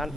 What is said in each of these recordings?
าน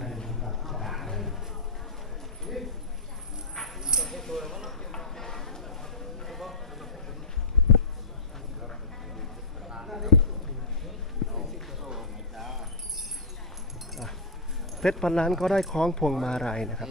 เพชรพันล้านก็ได้คล้องพวงมาลัยนะครับ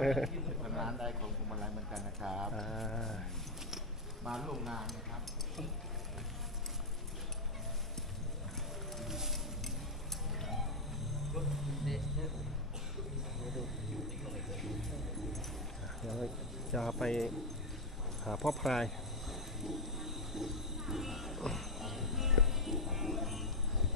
เออพันล้านได้ของพวงมาลัยเหมือนกันนะครับ อ่า มาร่วมงานนะครับ เดี๋ยวจะ ไปหาพ่อพราย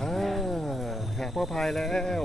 อ่า หาพ่อพายแล้ว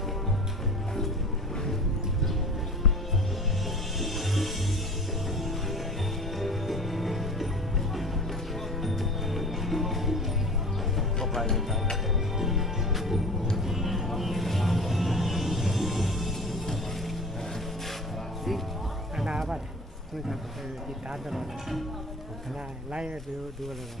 ณะไล่ดูดูตลอด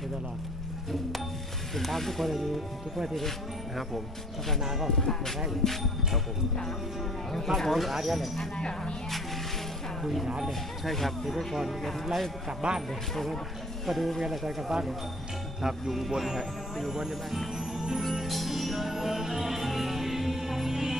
ดูตลอดติดตามทุกคนเลยดูทุกคนทีเดียวนะครับผมคณะก็มาได้ครับผมป้าหมอสาเดียวเลยคุยสารเลยใช่ครับดูทุกคนไล่กลับบ้านเลยก็ดูเวลาใจกลับบ้านเลยครับอยู่บนฮะอยู่บนใช่ไหม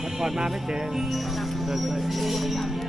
วันก่อนมาไม่เจอใช่ใ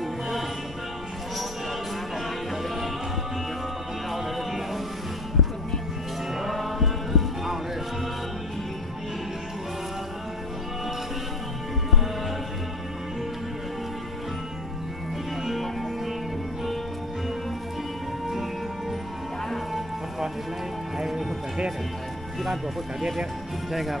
ช่วันก่อนเห็นไอ้คนต่างประเทศอะที่บ้านบอกคนต่างประเทศเนี่ยใช่ครับ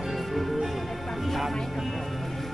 เออดูดูดูตามกัน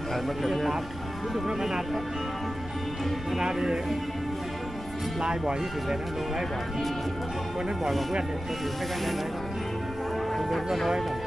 อ่านมะเขือเทศตามรู้สึกว่ามานานก็มานานดีไลน์บ่อยที่สุดเลยนะลงไลน์บ่อยวันนั้นบ่อยกว่าเพื่อนเลยคนอื่นไม่ค่อยได้ไลน์คนเดินก็น้อยหน่อย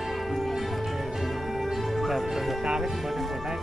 แต่ตาไม่ควรจะกดได้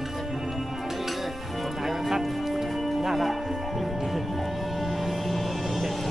นี่หายกันสั้นหายกันสั้นน่ารัก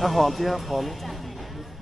อะหอมสิครับหอม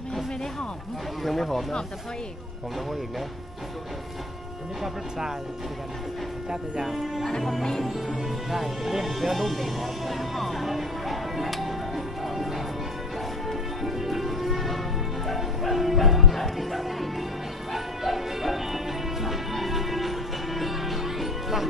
ไม่ไม่ได้หอม ยังไม่หอมหนะอมแต่พ่อเอกหอมต้องพ่ออีกนะอันนี้ก็เป็นทรายเหมือนกันก้าตยาอันนั้นเขาตีนได้เล่นเนื้อนุ่มหอม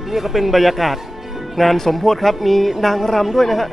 นี่ก็เป็นบรรยากาศงานสมโพธิครับ มีนางรำด้วยนะฮะ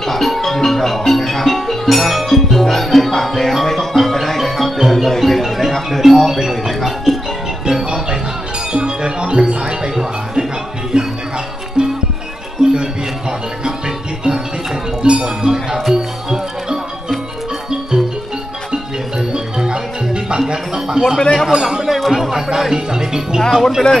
วไม่ต้องปักวนไปเลยครับวนหลังไปเลยวนหลังไปเลยด้านนี้จะไม่มีผู้อ่าวนไปเลย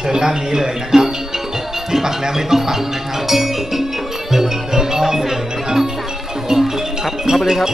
เชิญด้านนี้เลยนะครับ ที่ปักแล้วไม่ต้องปักนะครับเดินเดินอ้อมไปเลยนะครับครับเข้าไปเลยครับ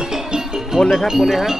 วนเลยครับวนเลยฮะ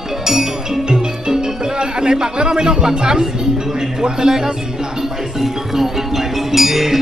อันไหนปักแล้วก็ไม่ต้องปักซ้สีด้วยะวนไปเลยครับสีหลักไปสีโปรยไปสีเทศ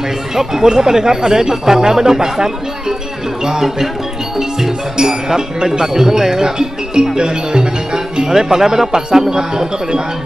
ไปสีำครับวนเข้าไปเลยครับอันไหนปักแล้วไม่ต้องปักซ้ถือว่าเป็นสิ่งศักดิ์สิทธิ์ ครับเป็นปักอยู่ข้างในนะครับเดินเลยมาทางด้านนี้อะไรปักแล้วไม่ต้องปักซ้ำนะครับวนเข้าไปเลยด้าน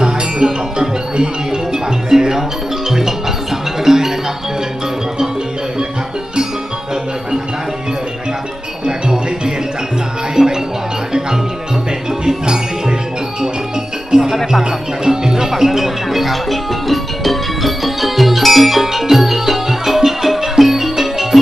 ซ้ายมือของกระผมนี้มีรูปปักแล้วไม่ต้องปักซ้ำก็ได้นะครับ เดินเลยมาฝั่งนี้เลยนะครับ เดินเลยมาทางด้านนี้เลยนะครับแต่ขอให้เวียนจากซ้ายไปขวานะครับเป็นทิศทางที่เป็นมงคลก็ได้ปักครับนะครับเป็นเรื่องปักนะครับ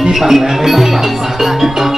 ที่ปักแล้วไม่ต้องปักซ้ำนะครับ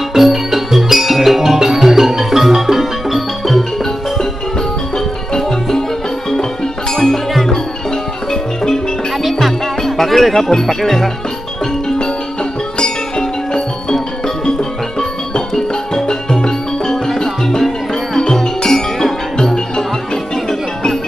เลยครับ ผมปักได้เลยครับ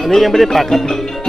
อันนี้ยังไม่ได้ปักครับ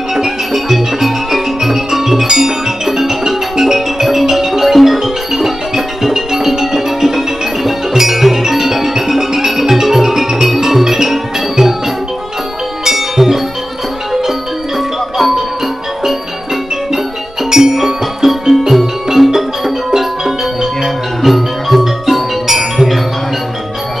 นะครับใส่ลงไเทลงไปเลยนะครับ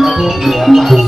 แล้วก็เหลือปาก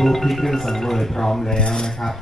รูปที่เครื่องสังเวยพร้อมแล้วนะครับ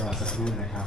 รอสักครู่นะครับ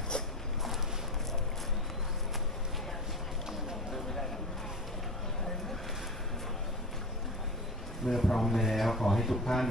เมื่อพร้อมแล้วขอให้ทุกท่าน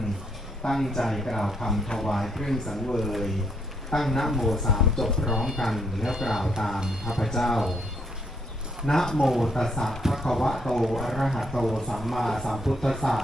ตั้งใจกล่าวคำถวายเครื่องสังเวย ตั้งนะโมสามจบพร้อมกันแล้วกล่าวตามพระพเจ้านะโมตัสสะภะคะวะโตอะระหะโตสัมมาสัมพุทธัสสะ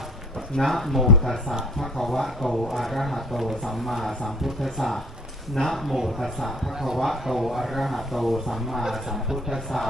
นะโมตัสสะภะคะวะโตอะระหะโตสัมมาสัมพุทธัสสะนะโมตัสสะภะคะวะโตอะระหะโตสัมมาสัมพุทธัสสะ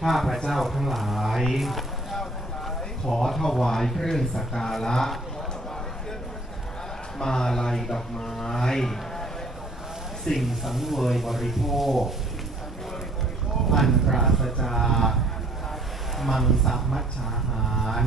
ข้าพระเจ้าทั้งหลาย ขอถวายเครื่องสักการะ มาลัยดอกไม้ สิ่งสังเวยบริโภค อันปราศจากมังสมัชฌาหาร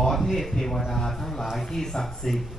อเทพเทวดาทั้งหลายที่ศักดิ์สิทธิ์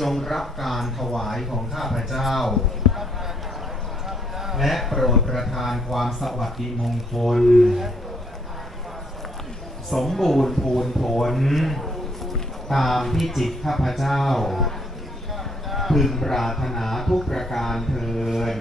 จงรับการถวายของข้าพเจ้า และโปรดประทานความสวัสดิมงคล สมบูรณ์พูนผล ตามที่จิตข้าพเจ้า พึงปรารถนาทุกประการเทิน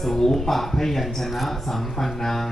สูปะพยัญชนะสัมปันนัง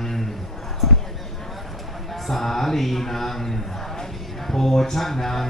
สาลีนังโภชนัง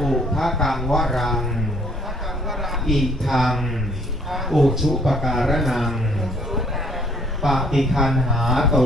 อุทะกังวรัง อิทัง อุชุปการนังปฏิคันหาโต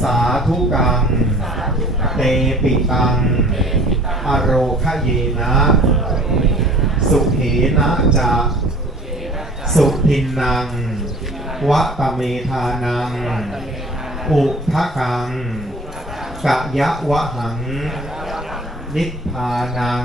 สาธุกัง เตปิตัง อโรคะเยนะ สุเหนะจะสุทินนัง วะตะเมธานัง อุทะกังกะยะวะหัง นิพพานัง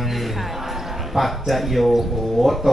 ปัจจโยโหโต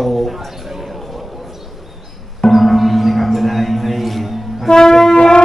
วันนี้นะครับจะได้ให้ท่านเป็น